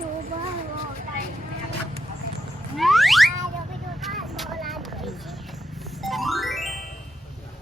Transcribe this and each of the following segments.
ดูบ้านโบราณเดี๋ยวไปดูบ้านโบราณ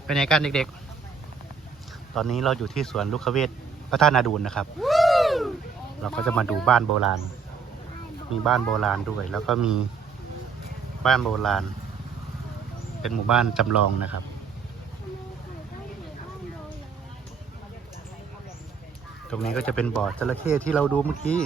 ไปไหนกันเด็กๆ ตอนนี้เราอยู่ที่สวนลูกขเวทพระธาตุนาดูนนะครับ เราก็จะมาดูบ้านโบราณ มีบ้านโบราณด้วย แล้วก็มีบ้านโบราณ เป็นหมู่บ้านจำลองนะครับตรงนี้ก็จะเป็นบ่อจระเข้ที่เราดูเมื่อกี้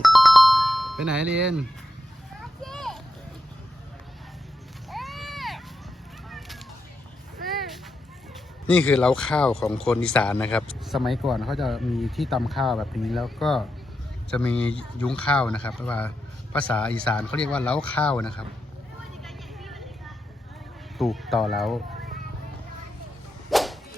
ไปไหนเรียนนี่คือเล้าข้าวของคนอีสานนะครับ สมัยก่อนเขาจะมีที่ตำข้าวแบบนี้แล้วก็จะมียุ้งข้าวนะครับเพราะว่าภาษาอีสานเขาเรียกว่าเล้าข้าวนะครับปลูกต่อเล้า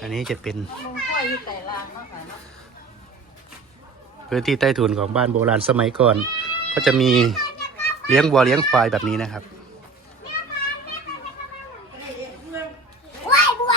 อันนี้จะเป็นพื้นที่ใต้ถุนของบ้านโบราณสมัยก่อน ก็จะมีเลี้ยงวัวเลี้ยงควายแบบนี้นะครับว้ายบัว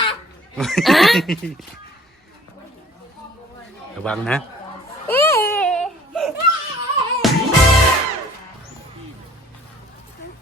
ระวังนะ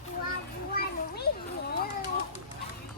บัวบัวหนูไม่หนีเลย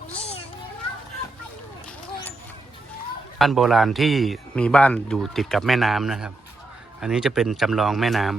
ไม่อยากเลี้ยงเข้าไปอยู่บ้านโบราณที่มีบ้านอยู่ติดกับแม่น้ำนะครับ อันนี้จะเป็นจำลองแม่น้ำ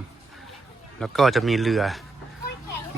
แล้วก็จะมีเรือ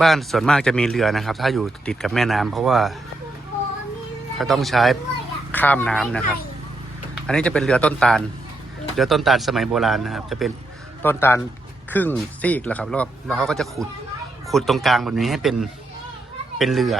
บ้านส่วนมากจะมีเรือนะครับ ถ้าอยู่ติดกับแม่น้ำเพราะว่าโบมีเรือเขาต้องใช้ข้ามน้ำนะครับ อันนี้จะเป็นเรือต้นตาล เรือต้นตาลสมัยโบราณนะครับ จะเป็นต้นตาลครึ่งซีกแล้วครับแล้วแล้วเขาก็จะขุดขุดตรงกลางแบบนี้ให้เป็นเป็นเรือ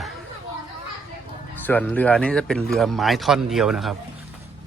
ส่วนเรือนี้จะเป็นเรือไม้ท่อนเดียวนะครับ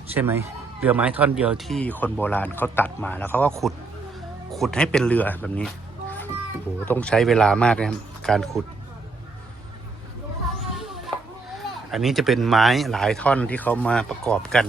ใช่ไหมเรือไม้ท่อนเดียวที่คนโบราณเขาตัดมาแล้วเขาก็ขุดขุดให้เป็นเรือแบบนี้ โอ้โหต้องใช้เวลามากนะครับ การขุด อันนี้จะเป็นไม้หลายท่อนที่เขามาประกอบกัน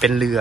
เป็นเรือ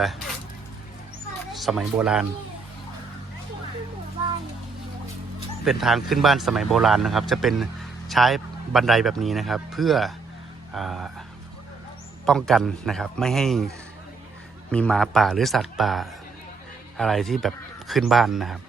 สมัยโบราณ เป็นทางขึ้นบ้านสมัยโบราณนะครับ จะเป็นใช้บันไดแบบนี้นะครับ เพื่ออป้องกันนะครับ ไม่ให้มีหมาป่าหรือสัตว์ป่าอะไรที่แบบขึ้นบ้านนะครับ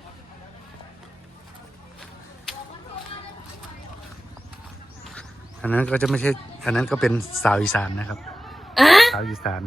อันนั้นก็จะไม่ใช่ อันนั้นก็เป็นสาวอีสานนะครับ สาวอีสาน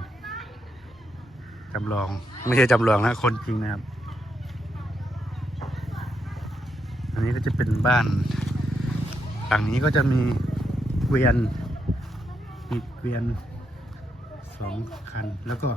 จำลอง ไม่ใช่จำลองนะ คนจริงนะครับ อันนี้ก็จะเป็นบ้าน หลังนี้ก็จะมีเกวียน มีเกวียนสองคัน แล้วก็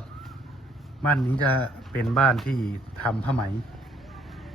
บ้านนี้จะเป็นบ้านที่ทำผ้าไหม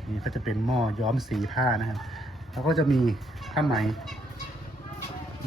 นี่ก็จะเป็นหม้อย้อมสีผ้านะครับ แล้วก็จะมีผ้าไหม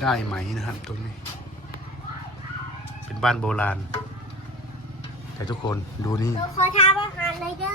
ได้ไหมนะครับ ตรงนี้ เป็นบ้านโบราณ แต่ทุกคนดูนี่หนูขอทำอาหารหน่อยเด้อ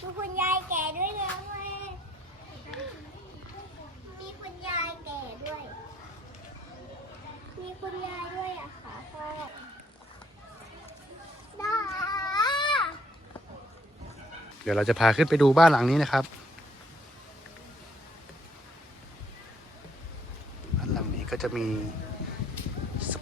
ดูคุณยายแก่ด้วยนะเว้ยมีคุณยายแก่ด้วย มีคุณยายด้วยอะค่ะพ่อดาเดี๋ยวเราจะพาขึ้นไปดูบ้านหลังนี้นะครับบ้านหลังนี้ก็ จะมีส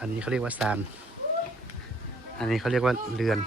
อันนี้เขาเรียกว่าซาน อันนี้เขาเรียกว่าเรือน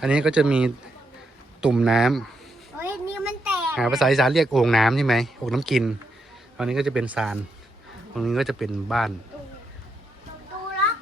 อันนี้ก็จะมีตุ่มน้ำโอ้ยนี่มันแตกหาภาษาอีสานเรียกโอ่งน้ำใช่ไหมโอ่งน้ำกินตรงนี้ก็จะเป็นซานตรงนี้ก็จะเป็นบ้าน ดูล็อก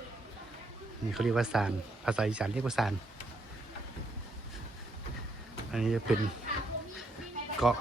นี่เขาเรียกว่าซาน ภาษาอีสานเรียกว่าซาน อันนี้จะเป็นเกาะ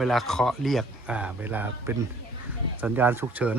เวลาเคาะเรียกอ่าเวลาเป็นสัญญาณฉุกเฉิน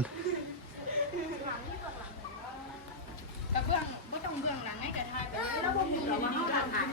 กระเบื้องไม่ต้องเบื้องหลังให้กระทายแล้ววกนี้เรามาเข้าหลังอะ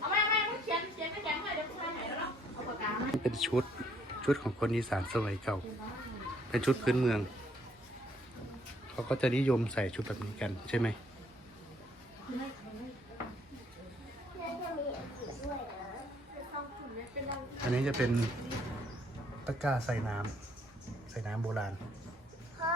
เอาไม่ไม่เขียนเขียนไม่เขียนให้เดี๋ยวผู้ชายไหนแล้วเนาะเอาปากกาเป็นชุดชุดของคนอีสานสมัยเก่า เป็นชุดพื้นเมือง เขาก็จะนิยมใส่ชุดแบบนี้กันใช่ไหม อันนี้จะเป็นตะกร้าใส่น้ำใส่น้ำโบราณ พ่อ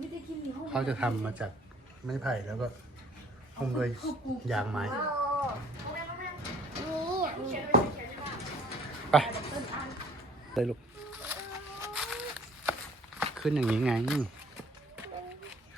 นี่เขาจะทำมาจากไม้ไผ่แล้วก็หุ้มด้วยยางไม้โอ้นี่อะไปเลยลูก ขึ้นอย่างนี้ไง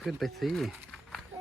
ขึ้นไปสิเอ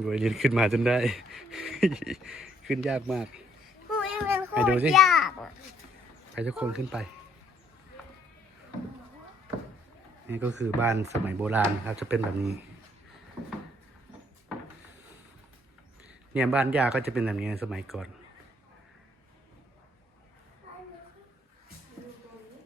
อรวยลินขึ้นมาจนได้ ขึ้นยากมากโอ้ยมันโค ไปดูตสิรยากอะไปทุกคนขึ้นไป นี่ก็คือบ้านสมัยโบราณครับ จะเป็นแบบนี้ เนี่ยบ้านย่าก็จะเป็นแบบนี้สมัยก่อน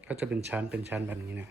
ก็จะเป็นชั้นเป็นชั้นแบบนี้นะ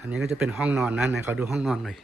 อันนี้ก็จะเป็นห้องนอนนะไหนเขาดูห้องนอนหน่อย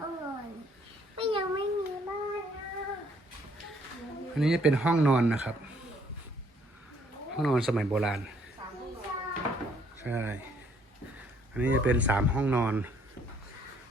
ห้องนอนไม่ยังไม่มีบ้านนะ อันนี้จะเป็นห้องนอนนะครับ ห้องนอนสมัยโบราณ ใช่ อันนี้จะเป็นสามห้องนอน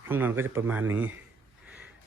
ห้องนอนก็จะประมาณนี้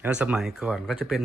แล้วสมัยก่อนก็จะเป็น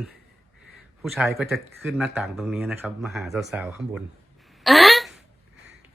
ผู้ชายก็จะขึ้นหน้าต่างตรงนี้นะครับ มาหาสาวๆข้างบน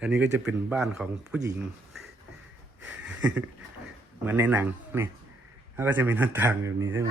อันนี้ก็จะเป็นบ้านของผู้หญิง เหมือนในหนังเนี่ยแล้วก็จะมีหน้าต่างแบบนี้ใช่ไหม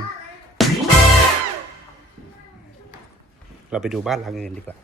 เราไปดูบ้านหลังอื่นดีกว่า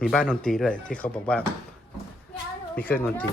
มีบ้านดนตรีด้วย ที่เขาบอกว่า มีเครื่องดนตรี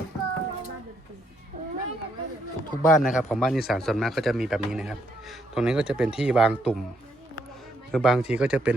ทุกบ้านนะครับ ของบ้านอีสานส่วนมากก็จะมีแบบนี้นะครับ ตรงนี้ก็จะเป็นที่วางตุ่มหรือบางทีก็จะเป็น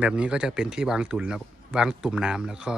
แบบนี้ก็จะเป็นที่วางตุ่มแล้ววางตุ่มน้ำแล้วก็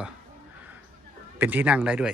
เป็นที่นั่งได้ด้วย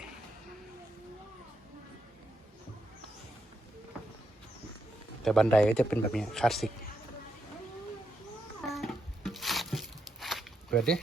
แต่บันไดก็จะเป็นแบบนี้คลาสสิก ปิดดิ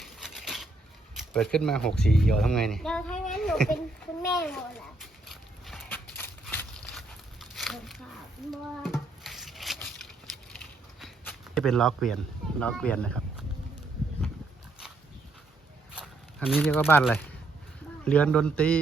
เปิดขึ้นมาหกสี่เหี่ยวทำไงนี่เดี๋ยวถ้างั้นหนูเป็นคุณแม่หมดละเดี๋ยวค่ะบัวจะเป็นล้อเกวียน ล้อเกวียนนะครับ อันนี้เรียกว่าบ้านอะไร เรือนดนตรี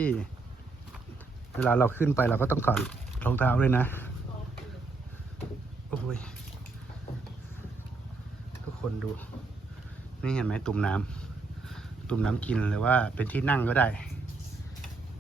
เวลาเราขึ้นไปเราก็ต้องถอดรองเท้าเลยนะ โอ้ย ทุกคนดู นี่เห็นไหมตุ่มน้ำตุ่มน้ำกินหรือว่าเป็นที่นั่งก็ได้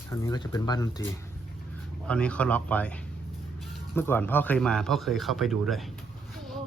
อันนี้ก็จะเป็นบ้านดนตรีตอนนี้เขาล็อกไว้ เมื่อก่อนพ่อเคยมา พ่อเคยเข้าไปดูด้วยโอ้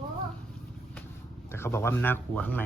แต่เขาบอกว่ามันน่ากลัวข้างใน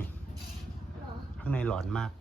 เหรอข้างในหลอนมาก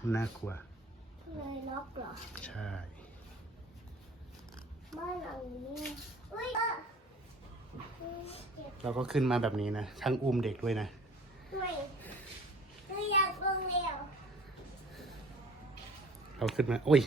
มันน่ากลัวเลยล็อกเหรอ ใช่ บ้านหลังนี้อุ้ยเออเจ็บเราก็ขึ้นมาแบบนี้นะ ทั้งอุ้มเด็กด้วยนะด้วยหนูอยากลงแล้ว เราขึ้นมา โอ้ย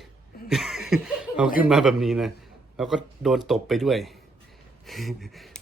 เราขึ้นมาแบบนี้นะเราก็โดนตบไปด้วย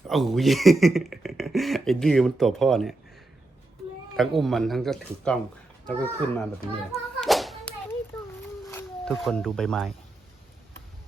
โอ้ยไอ้ดื้อมันตบพ่อเนี่ย ทั้งอุ้มมันทั้งก็ถือกล้อง แล้วก็ขึ้นมาแบบนี้เลยพ่อขับรถไปไหนไม่ตรงนี้เลยทุกคนดูใบไม้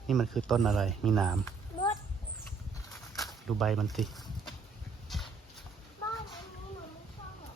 นี่มันคือต้นอะไร มีหนามรถดูใบมันสิบ้านอันนี้หนูไม่ชอบหรอก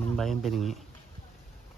มันใบมันเป็นอย่างนี้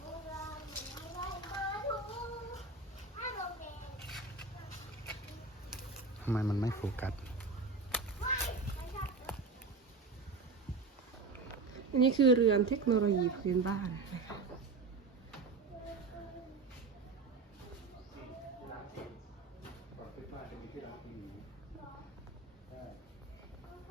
โบราณไม่ได้มาถูกถ้าลงแดง ทำไมมันไม่โฟกัสอันนี้คือเรือนเทคโนโลยีพื้นบ้านนะคะ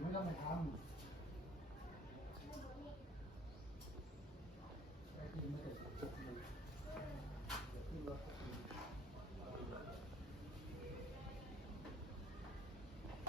ไม่ต้องไปทำ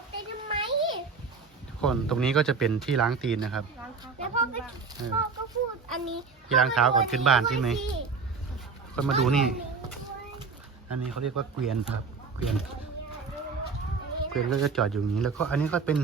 ไปทำไม ทุก คนตรงนี้ก็จะเป็นที่ล้างตีนนะครับแล้วพ่อก็เออ พ่อก็พูดอันนี้ที่ล้างเท้าก่อนขึ้นบ้านใช่ไหม คนมาดูนี่ อันนี้เขาเรียกว่าเกวียนครับ เกวียน เกวียนก็จะจอดอยู่อย่างนี้ แล้วก็อันนี้ก็เป็น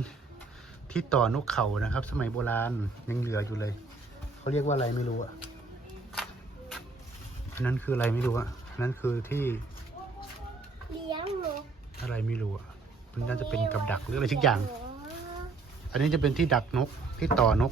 ที่ต่อนกเขานะครับ สมัยโบราณยังเหลืออยู่เลย เขาเรียกว่าอะไรไม่รู้อะอันนั้นคืออะไรไม่รู้อะอันนั้นคือที่เลี้ยงนกอะไรไม่รู้อะมันน่าจะเป็นกับดักหรืออะไรทุกอย่าง อันนี้จะเป็นที่ดักนกที่ต่อนก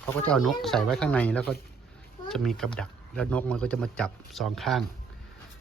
เขาก็จะเอานกใส่ไว้ข้างในแล้วก็จะมีกับดัก แล้วนกมันก็จะมาจับสองข้าง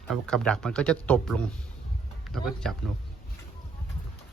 แล้วกับดักมันก็จะตบลง แล้วก็จับนก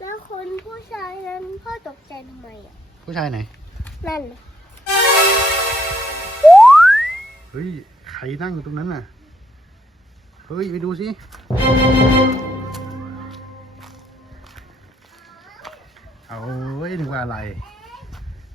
แล้วคนผู้ชายนั้นพ่อตกใจทำไมอะ ผู้ชายไหน นั่นน่ะเฮ้ย ใครนั่งอยู่ตรงนั้นน่ะ เฮ้ย ไปดูสิ นึกว่าอะไร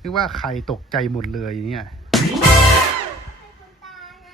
นึกว่าไข่ตกใจหมดเลยเนี่ยคนตาไง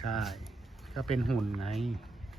ใช่ ก็เป็นหุ่นไง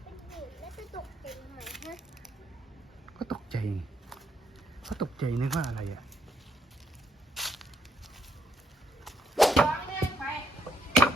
เป็นหุ่นแล้วจะตกเป็นไหมฮะก็ตกใจ ก็ตกใจนึกว่าอะไรอะ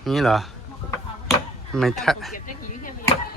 นี่เหรอทำไมทะ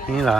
นี่เหรอ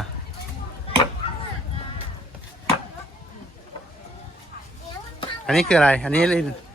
อันนี้คืออะไร อันนี้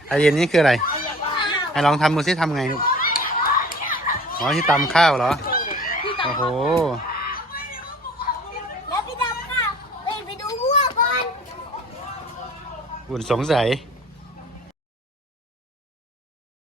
ไอเดียนนี่คืออะไรไอลองทำมือซิทำไงลูกอ๋อที่ตำข้าวเหรอ โอ้โห แล้วพี่ดำค่ะไปไปดูวัวก่อนอุ่นสงสัยเ